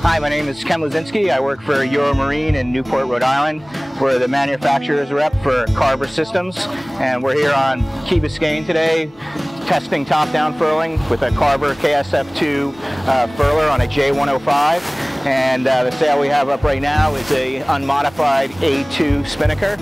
Hi, my name is Ken Luczynski. I work for Euromarine in Newport, Rhode Island. We're the manufacturer's rep for Karver Systems, and we're here on Key Biscayne today testing top-down furling with a Karver KSF2 uh, furler on a J105. And uh, the sail we have up right now is a unmodified A2 spinnaker.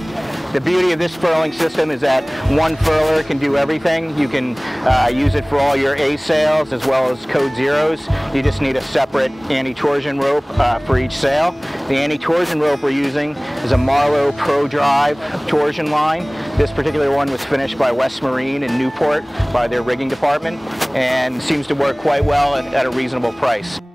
The beauty of this furling system is that one furler can do everything. You can uh, use it for all your A sails as well as code zeros. You just need a separate anti-torsion rope uh, for each sail. The anti-torsion rope we're using is a Marlow Pro Drive torsion line. This particular one was finished by West Marine in Newport by their rigging department and seems to work quite well at, at a reasonable price.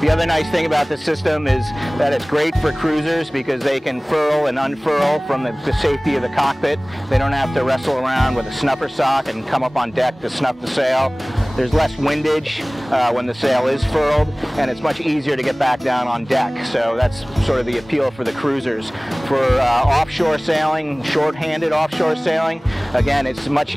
The other nice thing about the system is that it's great for cruisers because they can furl and unfurl from the, the, safety of the cockpit. They don't have to wrestle around with a snuffer sock and come up on deck to snuff the sail. There's less windage uh, when the sail is furled, and it's much easier to get back down on deck. So that's sort of the appeal for the cruisers. For uh, offshore sailing, short-handed offshore sailing, again, it's a much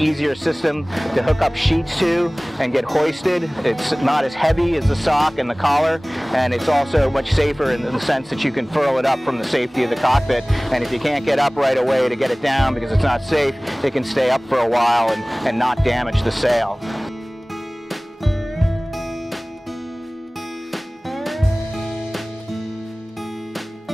easier system to hook up sheets to and get hoisted. It's not as heavy as the sock and the collar, and it's also much safer in the sense that you can furl it up from the safety of the cockpit. And if you can't get up right away to get it down because it's not safe, it can stay up for a while and, and not damage the sail.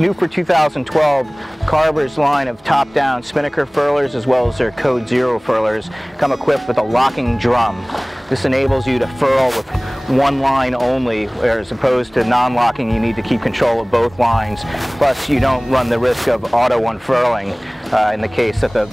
New for 2012, Karver's line of top-down spinnaker furlers as well as their Code Zero furlers come equipped with a locking drum. This enables you to furl with one line only, as opposed to non-locking you need to keep control of both lines. Plus you don't run the risk of auto unfurling uh, in the case that the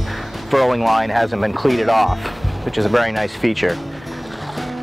furling line hasn't been cleated off, which is a very nice feature.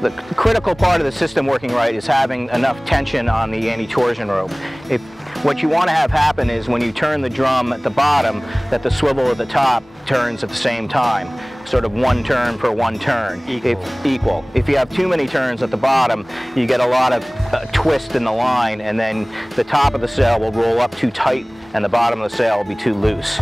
The critical part of the system working right is having enough tension on the anti-torsion rope. If what you want to have happen is when you turn the drum at the bottom, that the swivel at the top turns at the same time. Sort of one turn for one turn. Equal. If, equal. If you have too many turns at the bottom, you get a lot of uh, twist in the line and then the top of the sail will roll up too tight and the bottom of the sail will be too loose.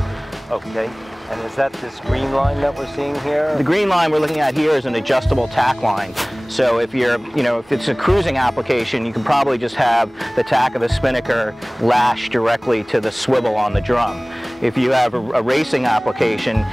Okay. And is that this green line that we're seeing here? The green line we're looking at here is an adjustable tack line. So if you're, you know, if it's a cruising application, you can probably just have the tack of the spinnaker lashed directly to the swivel on the drum. If you have a, a racing application,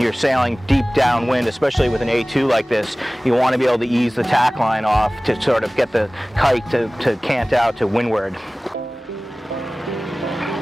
you're sailing deep downwind, especially with an A2 like this, you want to be able to ease the tack line off to sort of get the kite to, to cant out to windward.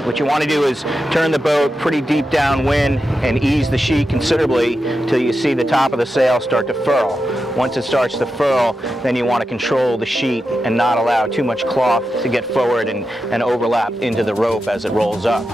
What you want to do is turn the boat pretty deep downwind and ease the sheet considerably till you see the top of the sail start to furl. Once it starts to furl, then you want to control the sheet and not allow too much cloth to get forward and, and overlap into the rope as it rolls up.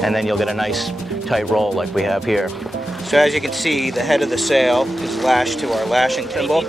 And then you'll get a nice tight roll like we have here. So as you can see, the head of the sail is lashed to our lashing thimble,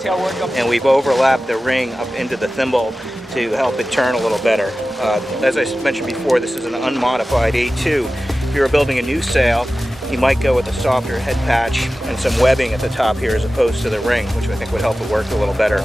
and we've overlapped the ring up into the thimble to help it turn a little better. Uh, as I mentioned before, this is an unmodified A2. If you were building a new sail, you might go with a softer head patch and some webbing at the top here as opposed to the ring, which I think would help it work a little better.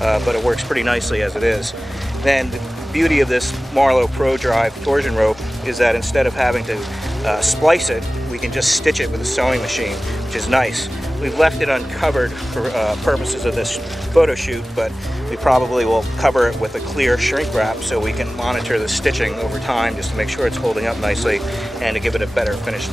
Uh, but it works pretty nicely as it is. Then the beauty of this Marlow Pro Drive torsion rope is that instead of having to uh, splice it, we can just stitch it with a sewing machine, which is nice. We've left it uncovered for uh, purposes of this photo shoot, but we probably will cover it with a clear shrink wrap so we can monitor the stitching over time just to make sure it's holding up nicely and to give it a better finished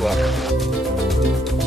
look.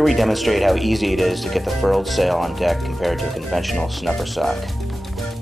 Here we demonstrate how easy it is to get the furled sail on deck compared to a conventional snuffer sock.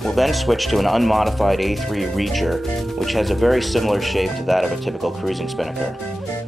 We'll then switch to an unmodified A3 reacher, which has a very similar shape to that of a typical cruising spinnaker.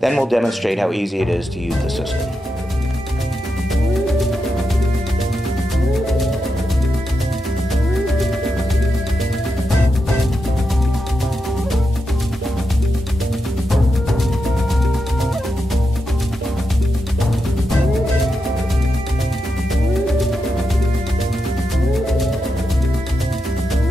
Then we'll demonstrate how easy it is to use the system.